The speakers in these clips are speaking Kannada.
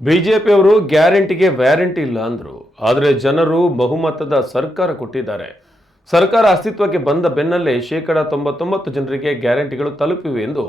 ಬಿಜೆಪಿಯವರು ಗ್ಯಾರಂಟಿಗೆ ವ್ಯಾರಂಟಿ ಇಲ್ಲ ಅಂದರು. ಆದರೆ ಜನರು ಬಹುಮತದ ಸರ್ಕಾರ ಕೊಟ್ಟಿದ್ದಾರೆ. ಸರ್ಕಾರ ಅಸ್ತಿತ್ವಕ್ಕೆ ಬಂದ ಬೆನ್ನಲ್ಲೇ ಶೇಕಡ ತೊಂಬತ್ತೊಂಬತ್ತು ಜನರಿಗೆ ಗ್ಯಾರಂಟಿಗಳು ತಲುಪಿವೆ ಎಂದು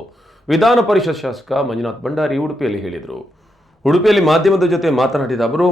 ವಿಧಾನ ಪರಿಷತ್ ಶಾಸಕ ಮಂಜುನಾಥ್ ಭಂಡಾರಿ ಉಡುಪಿಯಲ್ಲಿ ಹೇಳಿದರು. ಉಡುಪಿಯಲ್ಲಿ ಮಾಧ್ಯಮದ ಜೊತೆ ಮಾತನಾಡಿದ ಅವರು,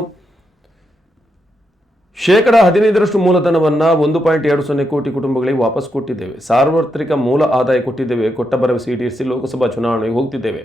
ಶೇಕಡ ಹದಿನೈದರಷ್ಟು ಮೂಲಧನವನ್ನು ಒಂದು ಪಾಯಿಂಟ್ ಎರಡು ಸೊನ್ನೆ ಕೋಟಿ ಕುಟುಂಬಗಳಿಗೆ ವಾಪಸ್ ಕೊಟ್ಟಿದ್ದೇವೆ. ಸಾರ್ವತ್ರಿಕ ಮೂಲ ಆದಾಯ ಕೊಟ್ಟಿದ್ದೇವೆ. ಕೊಟ್ಟ ಭರವಸೆ ಈಡೇರಿಸಿ ಲೋಕಸಭಾ ಚುನಾವಣೆಗೆ ಹೋಗ್ತಿದ್ದೇವೆ.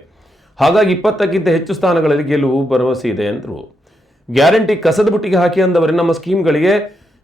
ಹಾಗಾಗಿ ಇಪ್ಪತ್ತಕ್ಕಿಂತ ಹೆಚ್ಚು ಸ್ಥಾನಗಳಲ್ಲಿ ಗೆಲುವು ಭರವಸೆ ಇದೆ ಅಂದರು ಗ್ಯಾರಂಟಿ ಕಸದ ಬುಟ್ಟಿಗೆ ಹಾಕಿ ಅಂದವರೇ ನಮ್ಮ ಸ್ಕೀಮ್ಗಳಿಗೆ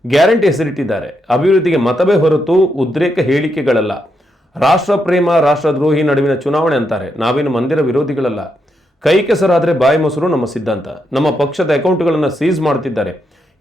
ಗ್ಯಾರಂಟಿ ಹೆಸರಿಟ್ಟಿದ್ದಾರೆ. ಅಭಿವೃದ್ಧಿಗೆ ಮತವೇ ಹೊರತು ಉದ್ರೇಕ ಹೇಳಿಕೆಗಳಲ್ಲ. ರಾಷ್ಟ್ರ ಪ್ರೇಮ ರಾಷ್ಟ್ರದ್ರೋಹಿ ನಡುವಿನ ಚುನಾವಣೆ ಅಂತಾರೆ. ನಾವೇನು ಮಂದಿರ ವಿರೋಧಿಗಳಲ್ಲ. ಕೈ ಕೆಸರಾದರೆ ಬಾಯಿ ಮೊಸರು ನಮ್ಮ ಸಿದ್ಧಾಂತ. ನಮ್ಮ ಪಕ್ಷದ ಅಕೌಂಟ್ಗಳನ್ನು ಸೀಸ್ ಮಾಡ್ತಿದ್ದಾರೆ.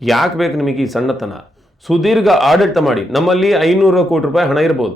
ಯಾಕೆ ಬೇಕು ನಿಮಗೆ ಈ ಸಣ್ಣತನ? ಸುದೀರ್ಘ ಆಡಳಿತ ಮಾಡಿ. ನಮ್ಮಲ್ಲಿ ಐನೂರು ಕೋಟಿ ರೂಪಾಯಿ ಹಣ ಇರಬಹುದು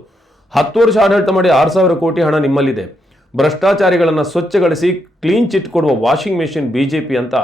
ಹತ್ತು ವರ್ಷ ಆಡಳಿತ ಮಾಡಿ ಆರು ಸಾವಿರ ಕೋಟಿ ಹಣ ನಿಮ್ಮಲ್ಲಿದೆ. ಭ್ರಷ್ಟಾಚಾರಿಗಳನ್ನು ಸ್ವಚ್ಛಗೊಳಿಸಿ ಕ್ಲೀನ್ ಚಿಟ್ ಕೊಡುವ ವಾಷಿಂಗ್ ಮೆಷಿನ್ ಬಿಜೆಪಿ ಅಂತ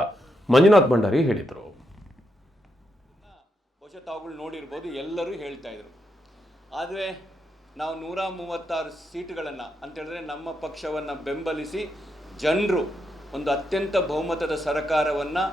ಮಂಜುನಾಥ್ ಭಂಡಾರಿ ಹೇಳಿದರು. ತಾವುಗಳು ನೋಡಿರ್ಬೋದು, ಎಲ್ಲರೂ ಹೇಳ್ತಾ ಇದ್ರು. ಆದರೆ ನಾವು ನೂರ ಮೂವತ್ತಾರು ಸೀಟ್ಗಳನ್ನು ಅಂತೇಳಿದ್ರೆ ನಮ್ಮ ಪಕ್ಷವನ್ನು ಬೆಂಬಲಿಸಿ ಜನರು ಒಂದು ಅತ್ಯಂತ ಬಹುಮತದ ಸರ್ಕಾರವನ್ನು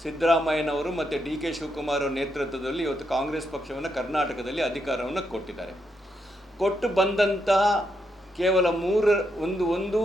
ಸಿದ್ದರಾಮಯ್ಯನವರು ಮತ್ತು ಡಿ ಕೆ ಶಿವಕುಮಾರ್ ಅವರ ನೇತೃತ್ವದಲ್ಲಿ ಇವತ್ತು ಕಾಂಗ್ರೆಸ್ ಪಕ್ಷವನ್ನು ಕರ್ನಾಟಕದಲ್ಲಿ ಅಧಿಕಾರವನ್ನು ಕೊಟ್ಟಿದ್ದಾರೆ. ಕೊಟ್ಟು ಬಂದಂತಹ ಕೇವಲ ಮೂರು, ಒಂದು ಒಂದು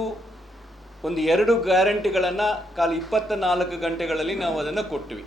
ಒಂದು ಎರಡು ಗ್ಯಾರಂಟಿಗಳನ್ನು ಕಾಲ ಇಪ್ಪತ್ತ ನಾಲ್ಕು ಗಂಟೆಗಳಲ್ಲಿ ನಾವು ಅದನ್ನು ಕೊಟ್ವಿ.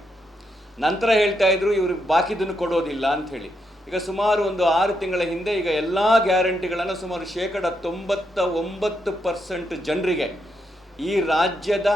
ನಂತರ ಹೇಳ್ತಾ ಇದ್ರು, ಇವ್ರಿಗೆ ಬಾಕಿದನ್ನು ಕೊಡೋದಿಲ್ಲ ಅಂಥೇಳಿ. ಈಗ ಸುಮಾರು ಒಂದು ಆರು ತಿಂಗಳ ಹಿಂದೆ ಈಗ ಎಲ್ಲ ಗ್ಯಾರಂಟಿಗಳನ್ನು ಸುಮಾರು ಶೇಕಡ ತೊಂಬತ್ತ ಒಂಬತ್ತು ಪರ್ಸೆಂಟ್ ಜನರಿಗೆ ಈ ರಾಜ್ಯದ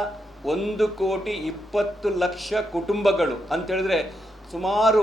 ಒಂದು ಕೋಟಿ ಇಪ್ಪತ್ತು ಲಕ್ಷ ಕುಟುಂಬಗಳು ಅಂತ ಹೇಳಿದ್ರೆ ಸುಮಾರು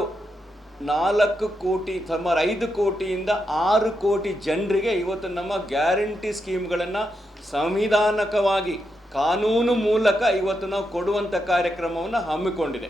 ನಾಲ್ಕು ಕೋಟಿ ಸುಮಾರು ಐದು ಕೋಟಿಯಿಂದ ಆರು ಕೋಟಿ ಜನರಿಗೆ ಇವತ್ತು ನಮ್ಮ ಗ್ಯಾರಂಟಿ ಸ್ಕೀಮ್ಗಳನ್ನು ಸಂವಿಧಾನಕವಾಗಿ ಕಾನೂನು ಮೂಲಕ ಇವತ್ತು ನಾವು ಕೊಡುವಂಥ ಕಾರ್ಯಕ್ರಮವನ್ನು ಹಮ್ಮಿಕೊಂಡಿದೆ.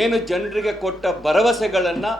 ಏನು ಜನರಿಗೆ ಕೊಟ್ಟ ಭರವಸೆಗಳನ್ನು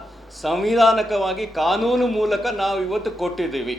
ಸಂವಿಧಾನಕವಾಗಿ ಕಾನೂನು ಮೂಲಕ ನಾವು ಇವತ್ತು ಕೊಟ್ಟಿದ್ದೀವಿ.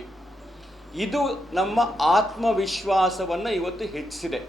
ಇದು ನಮ್ಮ ಆತ್ಮವಿಶ್ವಾಸವನ್ನು ಇವತ್ತು ಹೆಚ್ಚಿಸಿದೆ.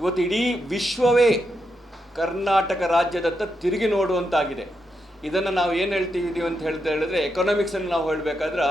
ಇವತ್ತು ಇಡೀ ವಿಶ್ವವೇ ಕರ್ನಾಟಕ ರಾಜ್ಯದತ್ತ ತಿರುಗಿ ನೋಡುವಂತಾಗಿದೆ. ಇದನ್ನು ನಾವು ಏನು ಹೇಳ್ತಿದ್ದೀವಿ ಅಂತ ಹೇಳ್ತಾ ಹೇಳಿದ್ರೆ ಎಕನಾಮಿಕ್ಸನ್ನು ನಾವು ಹೇಳಬೇಕಾದ್ರೆ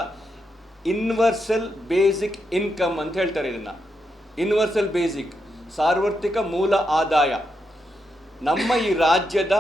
ಇನ್ವರ್ಸಲ್ ಬೇಸಿಕ್ ಇನ್ಕಮ್ ಅಂತ ಹೇಳ್ತಾರೆ ಇದನ್ನು. ಇನ್ವರ್ಸಲ್ ಬೇಸಿಕ್ ಸಾರ್ವತ್ರಿಕ ಮೂಲ ಆದಾಯ. ನಮ್ಮ ಈ ರಾಜ್ಯದ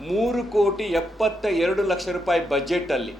ಮೂರು ಕೋಟಿ ಎಪ್ಪತ್ತ ಎರಡು ಲಕ್ಷ ರೂಪಾಯಿ ಬಜೆಟಲ್ಲಿ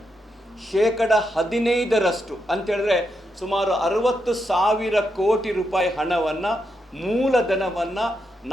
ಶೇಕಡ ಹದಿನೈದರಷ್ಟು ಅಂತೇಳಿದ್ರೆ ಸುಮಾರು ಅರವತ್ತು ಸಾವಿರ ಕೋಟಿ ರೂಪಾಯಿ ಹಣವನ್ನು ಮೂಲಧನವನ್ನು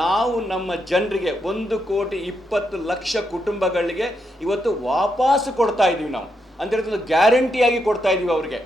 ನಾವು ನಮ್ಮ ಜನರಿಗೆ ಒಂದು ಕೋಟಿ ಇಪ್ಪತ್ತು ಲಕ್ಷ ಕುಟುಂಬಗಳಿಗೆ ಇವತ್ತು ವಾಪಸ್ ಕೊಡ್ತಾ ಇದ್ದೀವಿ ನಾವು. ಅಂದರೆ ಒಂದು ಗ್ಯಾರಂಟಿಯಾಗಿ ಕೊಡ್ತಾ ಇದ್ದೀವಿ ಅವರಿಗೆ.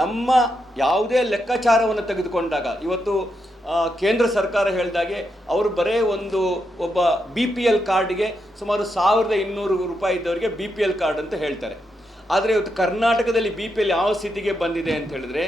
ನಮ್ಮ ಯಾವುದೇ ಲೆಕ್ಕಾಚಾರವನ್ನು ತೆಗೆದುಕೊಂಡಾಗ, ಇವತ್ತು ಕೇಂದ್ರ ಸರ್ಕಾರ ಹೇಳಿದಾಗೆ ಅವರು ಬರೇ ಒಂದು ಒಬ್ಬ ಬಿ ಪಿ ಎಲ್ ಕಾರ್ಡ್ಗೆ ಸುಮಾರು ಸಾವಿರದ ಇನ್ನೂರು ರೂಪಾಯಿ ಇದ್ದವರಿಗೆ ಬಿ ಪಿ ಎಲ್ ಕಾರ್ಡ್ ಅಂತ ಹೇಳ್ತಾರೆ. ಆದರೆ ಇವತ್ತು ಕರ್ನಾಟಕದಲ್ಲಿ ಬಿ ಪಿ ಎಲ್ ಯಾವ ಸ್ಥಿತಿಗೆ ಬಂದಿದೆ ಅಂತ ಹೇಳಿದ್ರೆ,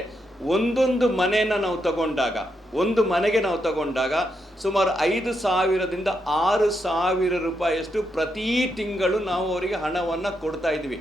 ಒಂದೊಂದು ಮನೆಯನ್ನು ನಾವು ತಗೊಂಡಾಗ, ಒಂದು ಮನೆಗೆ ನಾವು ತಗೊಂಡಾಗ ಸುಮಾರು ಐದು ಸಾವಿರದಿಂದ ಆರು ಸಾವಿರ ರೂಪಾಯಿಯಷ್ಟು ಪ್ರತಿ ತಿಂಗಳು ನಾವು ಅವರಿಗೆ ಹಣವನ್ನು ಕೊಡ್ತಾ ಇದ್ದೀವಿ.